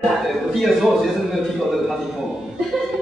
对，我第二所有学生没有踢过这个 party four，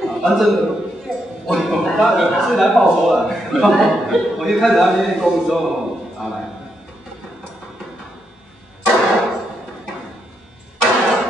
啊，反正我他是来报仇了，我就开始他练功的时候，啊来，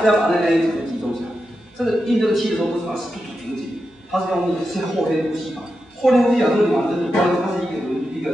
这样把那 A 整个集中起来。这个印这个气的时候，不是把肚子挺紧，它是用是后天呼吸法。后天呼吸法就是往这里关，它是一个轮一个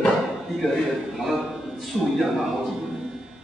一个一个好像树一样，它好几个。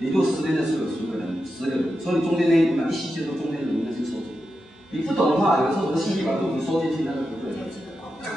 你做十天的时候有十个人，十个人，所以中间那一部分一吸气的时候，中间的人那些收紧。你不懂的话，有时候什么吸气把肚子收进去，那个不对。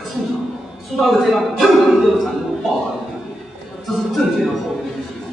速度，速到一个阶段，砰，就产生爆发的感觉。这是正确的后天呼吸法。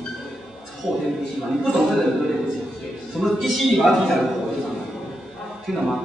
后天呼吸法，你不懂这个，你都练不起来。什么一吸你把它提起来，火就上来了，听懂吗？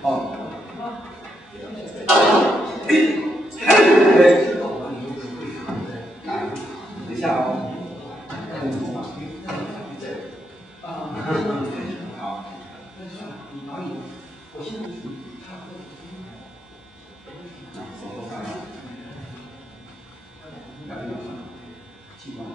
哦。你把你，我现在属于他。啊，手都上来了。两个秒钟，气管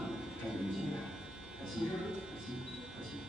开始运行，开始，开始，开始，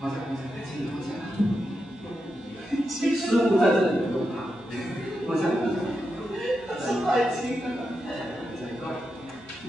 放下，放下，再轻放下。师傅在这里，不用怕。放下，放下。这太轻了。嗯。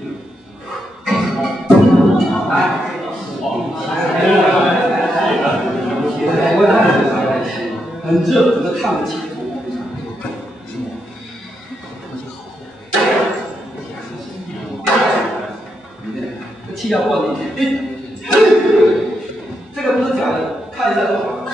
来，很热，整个烫的气。气要灌进去，这个不是假的，看一下就好了。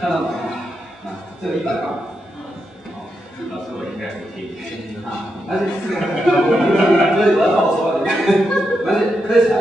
看到吗？啊，这个一百八。老师，我应该不听。啊，而且这个，所以我要报仇了。而且开始啊，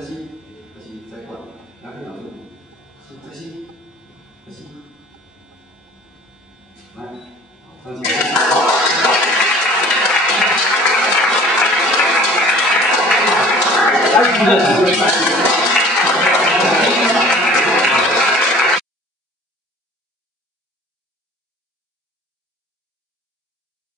吸，再吸，再吸，再过，两个秒钟，吸，再吸，再吸，来，上去。来，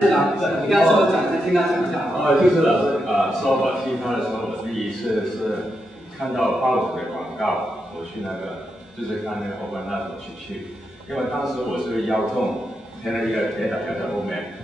你刚才说讲，听他讲一下。哦，就是老师啊，说我听他的时候，我第一次是看到报纸的广告，我去那个就是看那个欧文那我去去，因为当时我是腰痛，贴了一个跌倒掉在后面，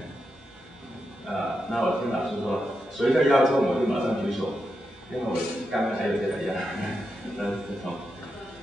呃，那我听老师说，随着腰痛我就马上举手，因为我刚刚还有这个样，那这种，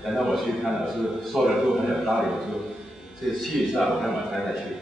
然后我去看老师说的都很有道理，我就这试一下，我再马上再去，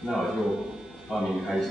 那我就。报名开始，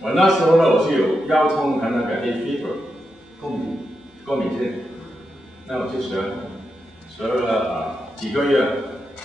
我那时候呢，我是有腰痛和那个 A fever 过敏过敏症，那我就学学了啊几个月，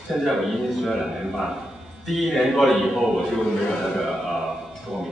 现在我已经学了两年半。第一年过了以后，我就没有那个啊过敏。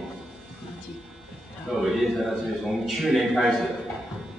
那我现在是从去年开始，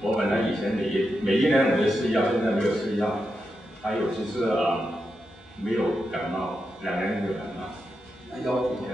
我本来以前每一每一年我都吃药，现在没有吃药。还有就是啊没有感冒，两年没有感冒。腰比较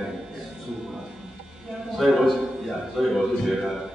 舒服了，所以我就呀，所以我就觉得，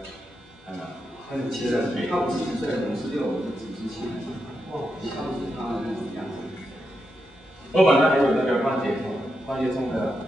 看看，很有气势。他五十几岁，五十六，我是五十七，哦，他不是他的那种样子。我本来还有那个关节痛，关节痛的，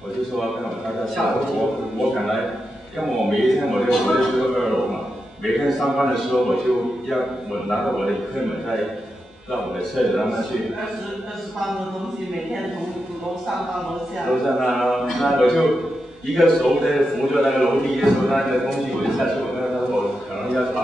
我就说跟我大家下楼，我我本来，因为我每一天我就我就住二楼嘛，每天上班的时候我就要我拿着我的课本在。让我的车子让他去。二十二十八个东西，每天楼下。楼上啊，那我就一个手在扶着那个楼梯的时候，那个东西我就下去，我跟他说我可能要穿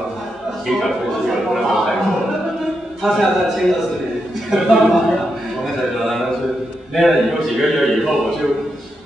几小时去了，那时候再做。他现在签二十年。我刚才说那是练了以后几个月以后，我就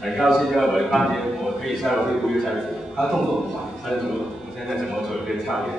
很高兴，因为我的半年我可以下楼梯不用下去。他动作很快，他的动作，我现在怎么走有点差点。